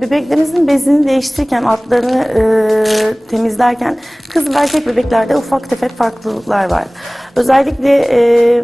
Bebeklerinizin bezini değiştirirken, altlarını e, temizlerken kız ve erkek bebeklerde ufak tefek farklılıklar var. Özellikle e,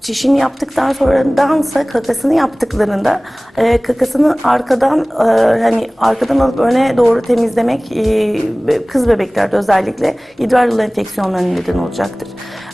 çişini yaptıktan sonra dansa kakasını yaptıklarında e, kakasını arkadan e, hani arkadan alıp öne doğru temizlemek e, kız bebeklerde özellikle idrar yolu enfeksiyonlarının neden olacaktır.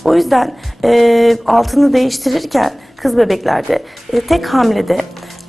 O yüzden e, altını değiştirirken kız bebeklerde e, tek hamlede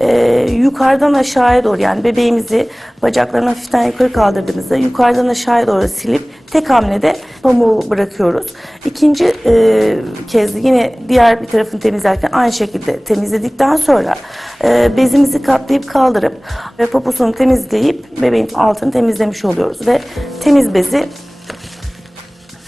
e, yukarıdan aşağıya doğru yani bebeğimizi bacaklarını hafiften yukarı kaldırdığımızda yukarıdan aşağıya doğru silip tek hamlede pamuğu bırakıyoruz. İkinci e, kez yine diğer bir tarafını temizlerken aynı şekilde temizledikten sonra e, bezimizi katlayıp kaldırıp ve poposunu temizleyip bebeğin altını temizlemiş oluyoruz ve temiz bezi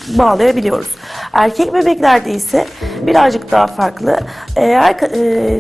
bağlayabiliyoruz. Erkek bebeklerde ise birazcık daha farklı. Eğer e,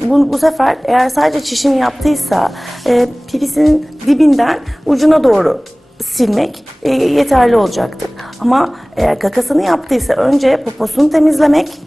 bu, bu sefer eğer sadece çişini yaptıysa e, pipisinin dibinden ucuna doğru silmek e, yeterli olacaktır. Ama eğer kakasını yaptıysa önce poposunu temizlemek,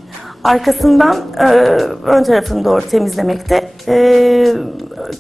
arkasından e, ön tarafını doğru temizlemek de e,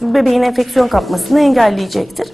bebeğin enfeksiyon kapmasını engelleyecektir.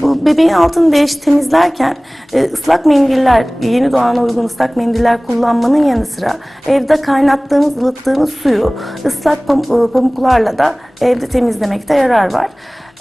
Bu bebeğin altını değiş temizlerken e, ıslak mendiller, yeni doğana uygun ıslak mendiller kullanmanın yanı sıra evde kaynattığımız, ılıttığımız suyu ıslak pam- pamuklarla da evde temizlemekte yarar var.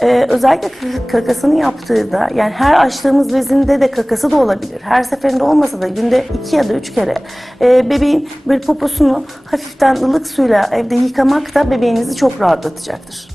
Ee, özellikle kakasını yaptığında yani her açtığımız bezinde de kakası da olabilir. Her seferinde olmasa da günde iki ya da üç kere e, bebeğin bir poposunu hafiften ılık suyla evde yıkamak da bebeğinizi çok rahatlatacaktır.